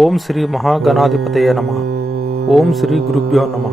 ఓం శ్రీ మహాగణాధిపతయ నమ. ఓం శ్రీ గురుభ్యో నమ.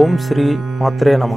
ఓం శ్రీ మాత్రే నమ.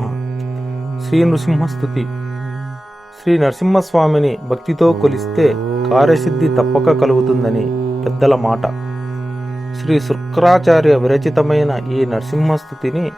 శ్రీ నృసింహస్థుతి శ్రీ నరసింహస్వామిని భక్తితో కొలిస్తే కార్యసిద్ధి తప్పక కలుగుతుందని పెద్దల మాట. శ్రీ శుక్రాచార్య విరచితమైన ఈ నరసింహస్థుతిని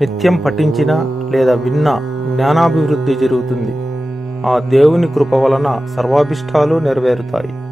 నిత్యం పఠించినా లేదా విన్నా జ్ఞానాభివృద్ధి జరుగుతుంది. ఆ దేవుని కృప వలన సర్వాభిష్టాలు నెరవేరుతాయి.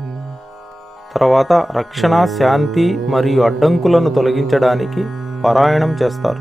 తర్వాత రక్షణ శాంతి మరియు అడ్డంకులను తొలగించడానికి పారాయణం చేస్తారు.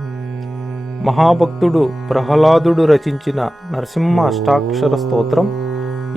మహాభక్తుడు ప్రహ్లాదుడు రచించిన నరసింహ అష్టాక్షర స్తోత్రం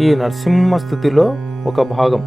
ఈ నరసింహ స్థుతిలో ఒక భాగం.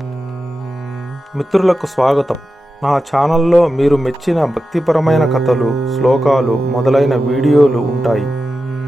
మిత్రులకు స్వాగతం. నా ఛానల్లో మీరు మెచ్చిన భక్తిపరమైన కథలు శ్లోకాలు మొదలైన వీడియోలు ఉంటాయి.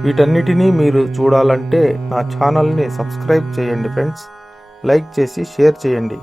వీటన్నిటినీ మీరు చూడాలంటే నా ఛానల్ని సబ్స్క్రైబ్ చేయండి ఫ్రెండ్స్. లైక్ చేసి షేర్ చేయండి.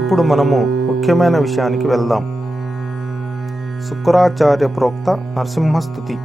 ఇప్పుడు మనము ముఖ్యమైన విషయానికి వెళ్దాం. శుక్రాచార్య ప్రోక్త నరసింహస్థుతి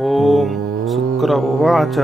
ఓం శుక్ర ఉవాచ.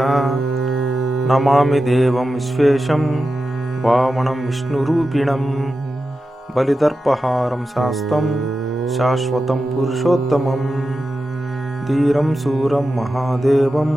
నమామి దేవం విశ్వేశం వామణం విష్ణురూపిణం బలిదర్పహారం శాస్తం శాశ్వతం పురుషోత్తమం ధీరం శూరం మహాదేవం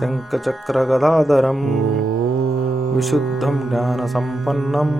శంఖచక్రగదాధరం विशुद्धं ज्ञानसम्पन्नं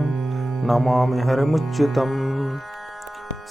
नमामि हरिमुच्युतं।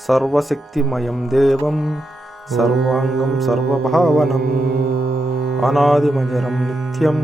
सर्वशक्तिमयं देवं सर्वाङ्गं सर्वभावनम् अनादिमजरं नित्यं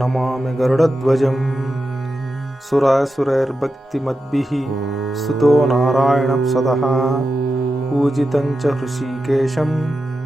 नमामि गरुडध्वजम् सुरासुरैर्भक्तिमद्भिः सुतो नारायणसदः पूजितं च हृषीकेशं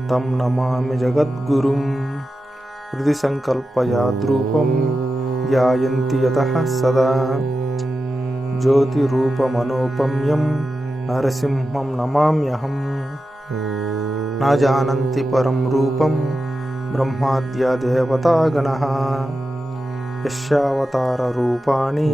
तं नमामि जगद्गुरुं। कृतिसङ्कल्पयाद्रूपम् యతః సదా జ్యోతిరూపమనోపమ్యం నరసింహం నమామ్యహం నా జానంతి పరం రూపం బ్రహ్మాద్యా దేవతాగణः యస్యావతారరూపాణి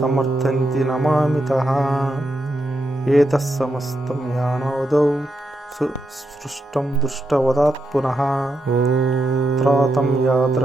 సమర్థంతి నమామితः ఏతः సమస్తం యానోదౌ సు- సృష్టం దృష్టవదాత్ పునః త్రాతం యాత్ర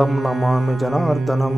జగల్లీనం తం నమామి జనార్దనం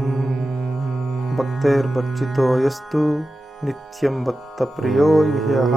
భక్తైర్భర్జితో యస్తు నిత్యం భక్తప్రియో హ్యః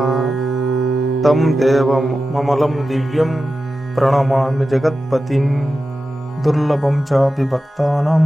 తం దేవం మమలం దివ్యం ప్రణమామి జగత్పతిం దుర్లభం చాపి భక్తానాం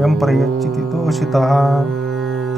యం ప్రయచ్చితి తోషితః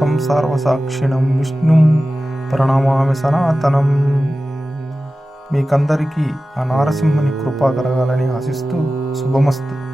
తం సర్వసాక్షిణం విష్ణుం ప్రణమామి సనాతనం మీకందరికీ ఆ నారసింహుని కృప కలగాలని ఆశిస్తూ శుభమస్తు.